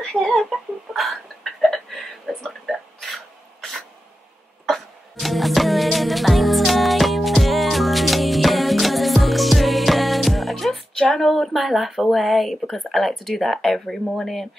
Let's not do that. I just journaled my life away because I like to do that every morning.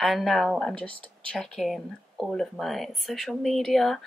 And now I'm just checking all of my social media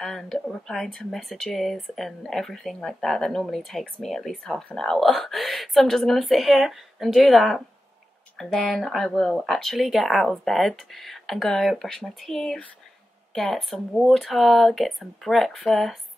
and replying to messages and everything like that that normally takes me at least half an hour. So I'm just gonna sit here and do that and then I will actually get out of bed and go brush my teeth get some water get some breakfast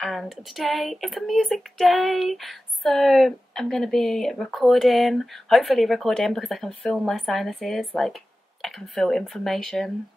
and today is a music day. So I'm going to be recording hopefully recording because I can feel my sinuses like I can feel inflammation.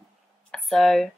So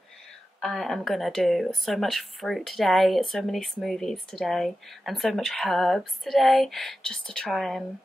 I am going to do so much fruit today so many smoothies today and so much herbs today just to try and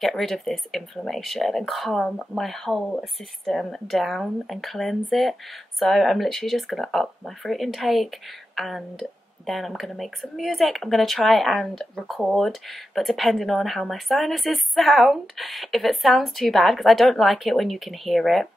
get rid of this inflammation and calm my whole system down and cleanse it so I'm literally just going to up my fruit intake and then I'm going to make some music. I'm going to try and record, but depending on how my sinuses sound, if it sounds too bad, because I don't like it when you can hear it,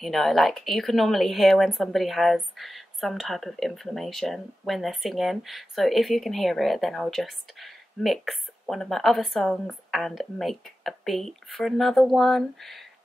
you know, like you can normally hear when somebody has some type of inflammation when they're singing. So if you can hear it, then I'll just mix one of my other songs and make a beat for another one.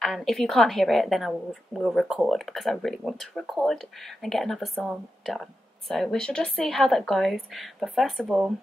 And if you can't hear it, then I will, will record because I really want to record and get another song done. So we shall just see how that goes. But first of all,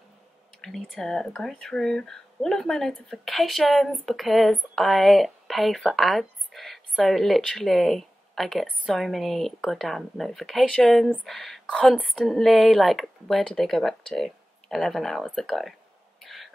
I need to go through all of my notifications because I pay for ads. So literally I get so many goddamn notifications constantly. Like where did they go back to? 11 hours ago.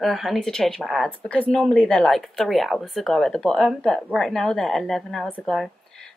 Uh, I need to change my ads because normally they're like three hours ago at the bottom, but right now they're 11 hours ago.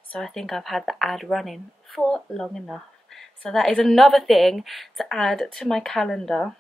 So I think I've had the ad running for long enough. So that is another thing to add to my calendar,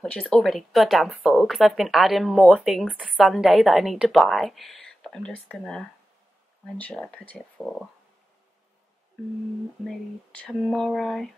which is already goddamn full because I've been adding more things to Sunday that I need to buy. But I'm just gonna, when should I put it for? Mm, maybe tomorrow.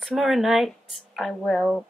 Tomorrow night I will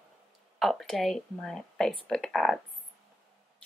update my Facebook ads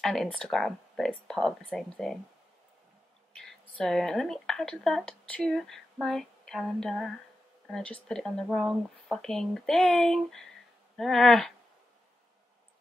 and Instagram, but it's part of the same thing. So let me add that to my calendar and I just put it on the wrong fucking thing. Ah.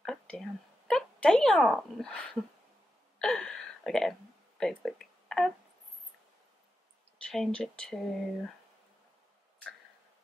God damn. God damn. okay, Facebook ads. Change it to.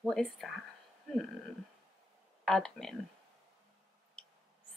What is that? Hmm. Admin.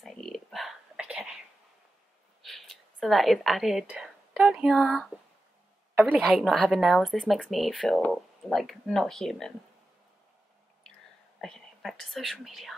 Save. Okay. So that is added down here. I really hate not having nails. This makes me feel like not human. Okay, back to social media.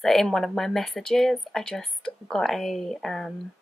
So in one of my messages, I just got a um,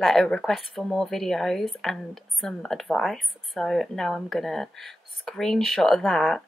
like a request for more videos and some advice. So now I'm gonna screenshot that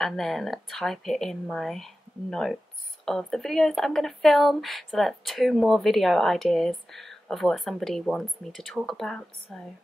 and then type it in my notes of the videos I'm gonna film. So that's two more video ideas of what somebody wants me to talk about. So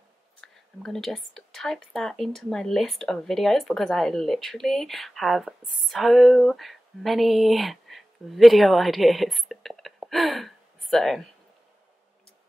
I'm gonna just type that into my list of videos because I literally have so many video ideas. so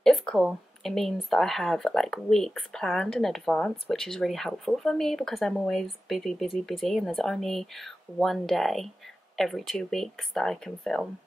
it's cool. It means that I have like weeks planned in advance, which is really helpful for me because I'm always busy, busy, busy, and there's only one day every two weeks that I can film.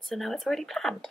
So now it's already planned.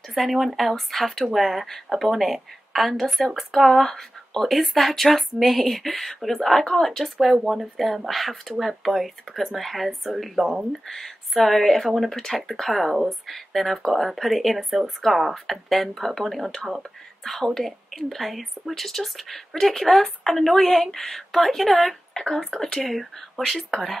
Does anyone else have to wear a bonnet and a silk scarf or is that just me because I can't just wear one of them I have to wear both because my hair is so long so if I want to protect the curls then I've got to put it in a silk scarf and then put a bonnet on top to hold it in place which is just ridiculous and annoying but you know a girl's got to do what she's got to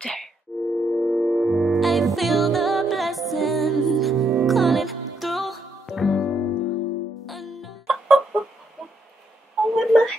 do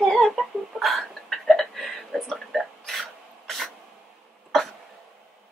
Let's not do that.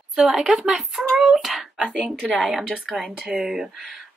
So I got my fruit. I think today I'm just going to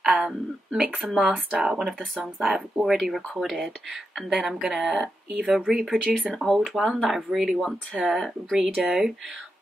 um, mix and master one of the songs that I've already recorded and then I'm gonna either reproduce an old one that I really want to redo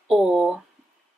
or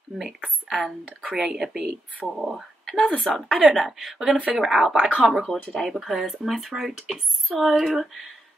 mix and create a beat for another song. I don't know. We're going to figure it out, but I can't record today because my throat is so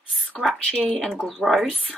scratchy and gross.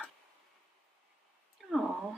Oh,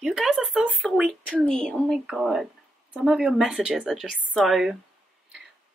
you guys are so sweet to me. Oh my god. Some of your messages are just so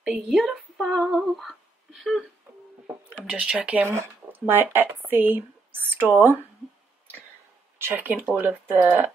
beautiful. I'm just checking my Etsy store, checking all of the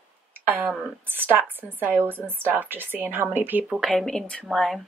um, stats and sales and stuff, just seeing how many people came into my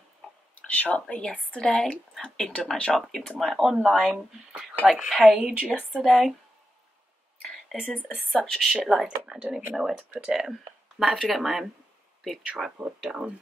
shop yesterday, into my shop, into my online like page yesterday. This is such shit lighting, I don't even know where to put it. Might have to get my big tripod down.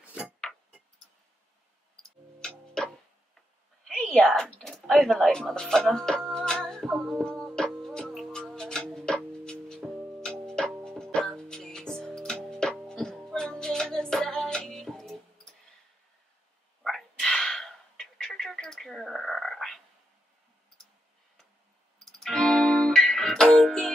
Hey, yeah, overload, motherfucker.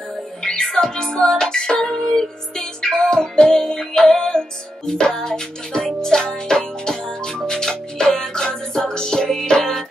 So I'm just gonna chase these moments. Like the night time. Yeah, cause it's orchestrated. Okay,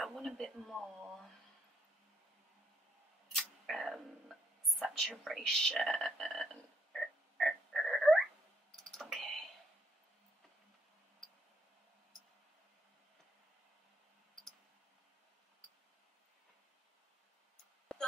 I want a bit more um, saturation.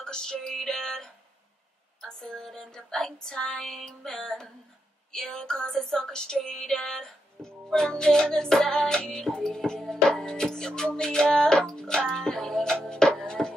Orchestrated. I feel it in divine time, and yeah, cause it's orchestrated. Running inside, you pull me out, like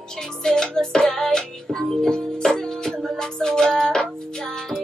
chasing the sky. I get still, like so outside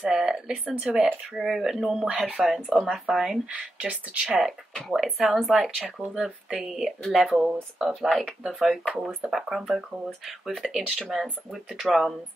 to listen to it through normal headphones on my phone just to check what it sounds like, check all of the levels of like the vocals, the background vocals, with the instruments, with the drums,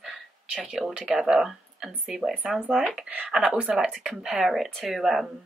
check it all together and see what it sounds like. And I also like to compare it to um,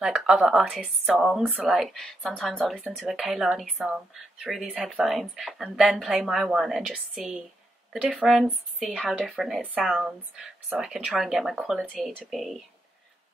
like other artists' songs. So like sometimes I'll listen to a Kehlani song through these headphones and then play my one and just see the difference, see how different it sounds, so I can try and get my quality to be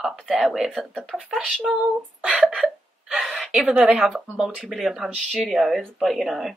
up there with the professionals. Even though they have multi-million pound studios, but you know,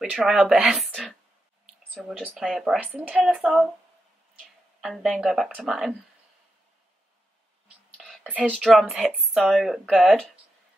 we try our best. So we'll just play a Bryson Tiller song and then go back to mine. Because his drums hit so good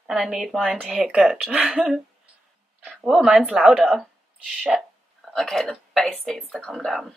and I need mine to hit good. oh, mine's louder. Shit. Okay, the bass needs to come down.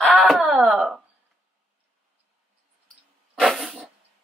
Oh!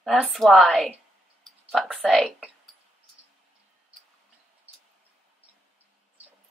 That's why. Fuck's sake.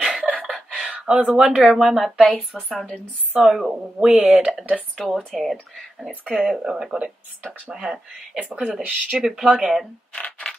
I was wondering why my bass was sounding so weird and distorted. And it's because, oh I got it stuck to my hair. It's because of this stupid plugin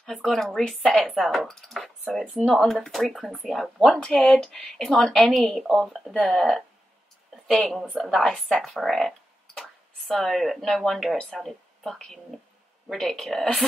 has gone and reset itself. So it's not on the frequency I wanted. It's not on any of the things that I set for it. So no wonder it sounded fucking ridiculous.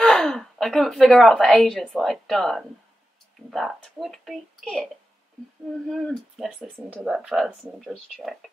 I couldn't figure out for ages what I'd done. That would be it. Mm -hmm. Let's listen to that first and just check.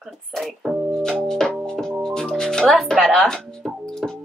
God's sake. Well, that's better.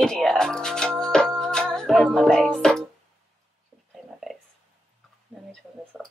Idiot. Where's my bass? Play my bass. Let me turn this up.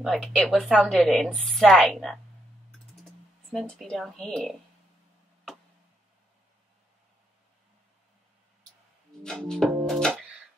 Like, it was sounding insane. It's meant to be down here.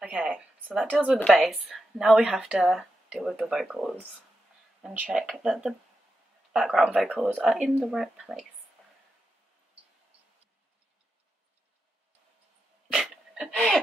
Okay, so that deals with the bass. Now we have to deal with the vocals and check that the background vocals are in the right place.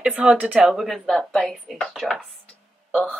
It's hard to tell because that bass is just, ugh.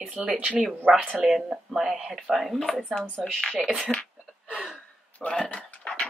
It's literally rattling my headphones. It sounds so shit. right,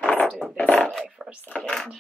let's do it this way for a second.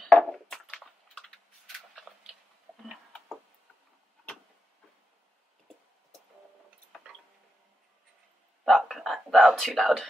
That, that too loud.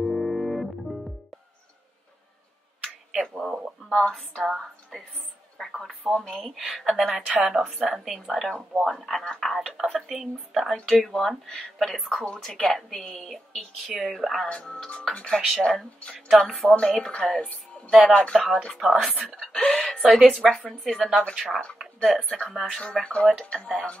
This record for me and then I turn off certain things I don't want and I add other things that I do want but it's cool to get the EQ and compression done for me because they're like the hardest parts. so this references another track that's a commercial record and then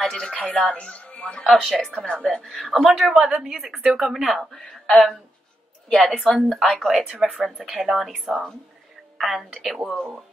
I did a Kehlani one. Oh shit, it's coming out there. I'm wondering why the music's still coming out. Um, yeah, this one I got it to reference a Kehlani song and it will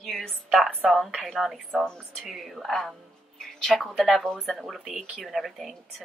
use that song, Kehlani's songs, to um, check all the levels and all of the EQ and everything to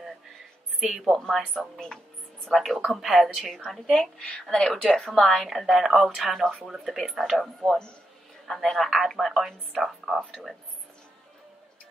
see what my song needs. So like it will compare the two kind of thing and then it will do it for mine and then I'll turn off all of the bits that I don't want and then I add my own stuff afterwards.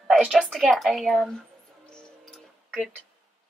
But it's just to get a um, good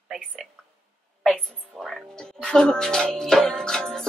basic basis for it.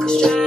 How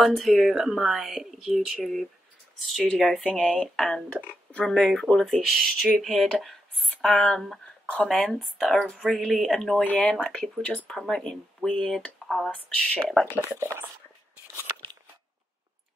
onto my YouTube studio thingy and remove all of these stupid spam comments that are really annoying like people just promoting weird ass shit. Like look at this.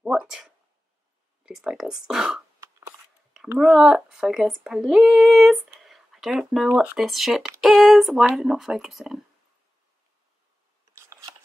What? Please focus. Camera focus please. I don't know what this shit is. Why is it not focusing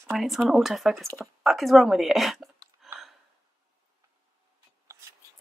when it's on autofocus what the fuck is wrong with you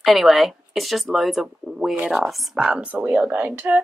Anyway, it's just loads of weird ass spam, so we are going to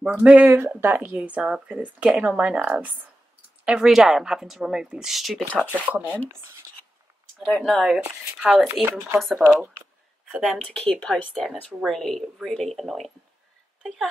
remove that user because it's getting on my nerves. Every day I'm having to remove these stupid types of comments. I don't know how it's even possible for them to keep posting. It's really, really annoying. But yeah,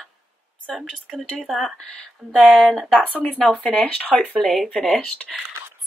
so I'm just to do that. And then that song is now finished, hopefully finished.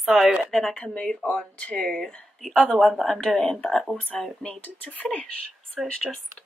So then I can move on to the other one that I'm doing that I also need to finish. So it's just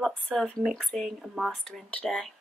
lots of mixing and mastering today.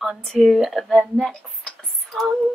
On to the next song.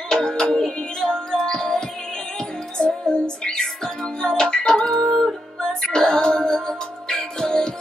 I know how to hold myself. Because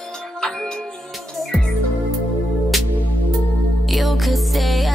you could say